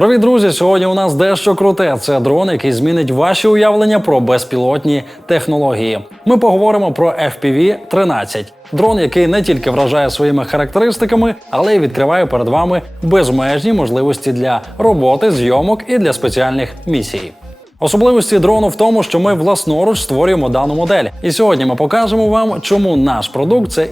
Привіт, друзі! Сьогодні у нас дещо круте. Це дрон, який змінить ваші уявлення про безпілотні технології. Ми поговоримо про FPV-13. Дрон, який не тільки вражає своїми характеристиками, але й відкриває перед вами безмежні можливості для роботи, зйомок і для спеціальних місій. Особливості дрону в тому, що ми власноруч створюємо дану модель. І сьогодні ми покажемо вам, чому наш продукт це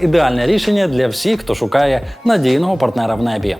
ідеальне рішення для всіх, хто шукає надійного партнера в небі.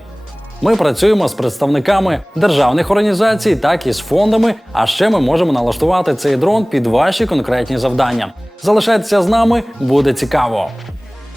Ми працюємо з представниками державних організацій, так і з фондами. А ще ми можемо налаштувати цей дрон під ваші конкретні завдання. Залишайтеся з нами, буде цікаво.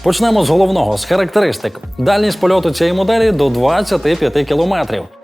Почнемо з головного з характеристик. Дальність польоту цієї моделі до 25 км,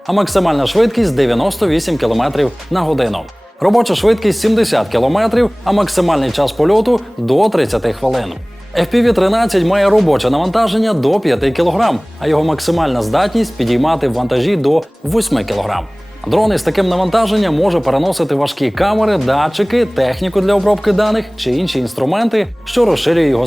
а максимальна швидкість 98 км на годину. Робоча швидкість 70 км, а максимальний час польоту до 30 хвилин. FPV-13 має робоче навантаження до 5 кг, а його максимальна здатність підіймати вантажі до 8 кг. Дрон із таким навантаженням може переносити важкі камери, датчики, техніку для обробки даних чи інші інструменти, що розширює його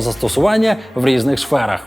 застосування в різних сферах.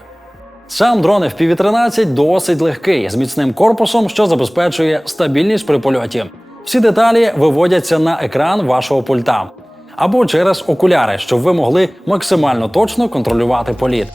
Сам дрон FPV-13 досить легкий, з міцним корпусом, що забезпечує стабільність при польоті. Всі деталі виводяться на екран вашого пульта або через окуляри, щоб ви могли максимально точно контролювати політ.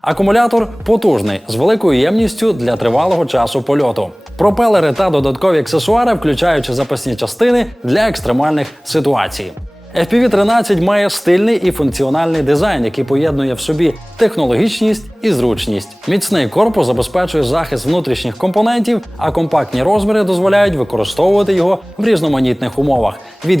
Акумулятор потужний з великою ємністю для тривалого часу польоту. Пропелери та додаткові аксесуари, включаючи запасні частини для екстремальних ситуацій. FPV-13 має стильний і функціональний дизайн, який поєднує в собі технологічність і зручність. Міцний корпус забезпечує захист внутрішніх компонентів, а компактні розміри дозволяють використовувати його в різноманітних умовах від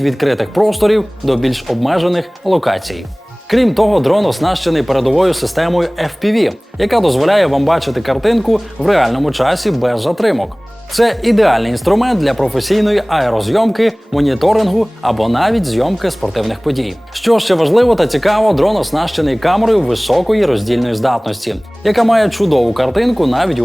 відкритих просторів до більш обмежених локацій. Крім того, дрон оснащений передовою системою FPV, яка дозволяє вам бачити картинку в реальному часі без затримок. Це ідеальний інструмент для професійної аерозйомки, моніторингу або навіть зйомки спортивних подій. Що ще важливо та цікаво, дрон оснащений камерою високої роздільної здатності, яка має чудову картинку навіть в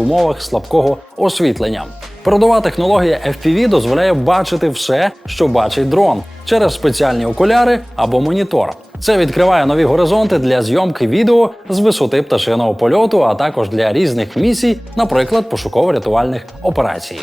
умовах слабкого освітлення. Передова технологія FPV дозволяє бачити все, що бачить дрон, через спеціальні окуляри або монітор. Це відкриває нові горизонти для зйомки відео з висоти пташиного польоту, а також для різних місій, наприклад, пошуково-рятувальних операцій.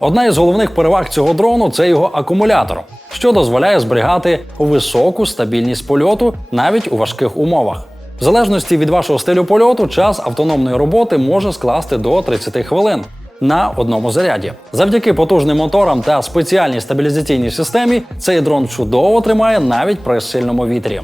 Одна із головних переваг цього дрону це його акумулятор, що дозволяє зберігати високу стабільність польоту навіть у важких умовах. В залежності від вашого стилю польоту, час автономної роботи може скласти до 30 хвилин на одному заряді. Завдяки потужним моторам та спеціальній стабілізаційній системі цей дрон чудово тримає навіть при сильному вітрі,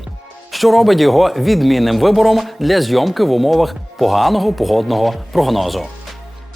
що робить його відмінним вибором для зйомки в умовах поганого погодного прогнозу.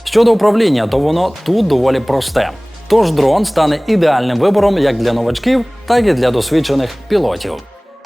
Щодо управління, то воно тут доволі просте. Тож дрон стане ідеальним вибором як для новачків, так і для досвідчених пілотів,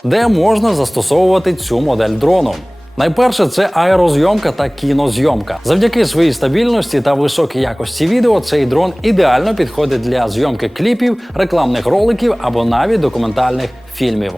де можна застосовувати цю модель дрону. Найперше це аерозйомка та кінозйомка. Завдяки своїй стабільності та високій якості відео цей дрон ідеально підходить для зйомки кліпів, рекламних роликів або навіть документальних фільмів.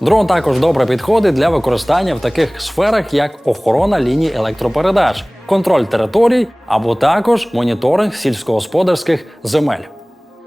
Дрон також добре підходить для використання в таких сферах, як охорона ліній електропередач, контроль територій або також моніторинг сільськогосподарських земель.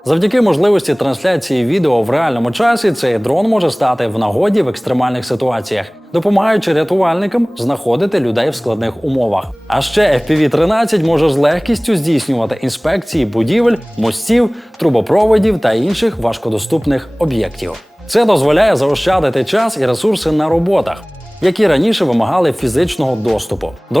Завдяки можливості трансляції відео в реальному часі цей дрон може стати в нагоді в екстремальних ситуаціях, допомагаючи рятувальникам знаходити людей в складних умовах. А ще FPV-13 може з легкістю здійснювати інспекції будівель, мостів, трубопроводів та інших важкодоступних об'єктів. Це дозволяє заощадити час і ресурси на роботах, які раніше вимагали фізичного доступу. До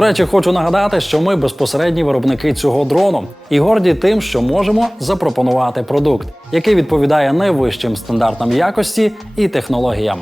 речі, хочу нагадати, що ми безпосередні виробники цього дрону і горді тим, що можемо запропонувати продукт, який відповідає найвищим стандартам якості і технологіям.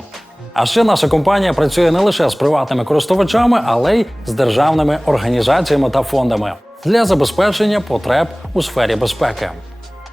А ще наша компанія працює не лише з приватними користувачами, але й з державними організаціями та фондами для забезпечення потреб у сфері безпеки.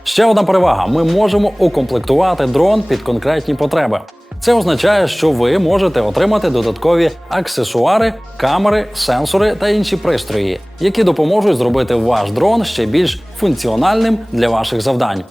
Ще одна перевага: ми можемо укомплектувати дрон під конкретні потреби. Це означає, що ви можете отримати додаткові аксесуари, камери, сенсори та інші пристрої, які допоможуть зробити ваш дрон ще більш функціональним для ваших завдань.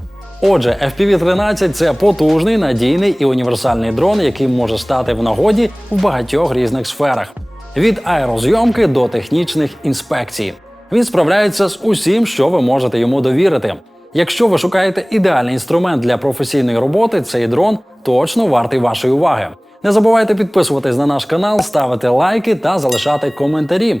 Отже, FPV-13 – це потужний, надійний і універсальний дрон, який може стати в нагоді в багатьох різних сферах від аерозйомки до технічних інспекцій. Він справляється з усім, що ви можете йому довірити. Якщо ви шукаєте ідеальний інструмент для професійної роботи, цей дрон точно вартий вашої уваги. Не забувайте підписуватись на наш канал, ставити лайки та залишати коментарі.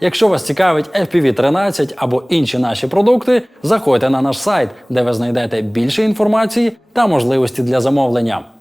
Якщо вас цікавить FPV 13 або інші наші продукти, заходьте на наш сайт, де ви знайдете більше інформації та можливості для замовлення.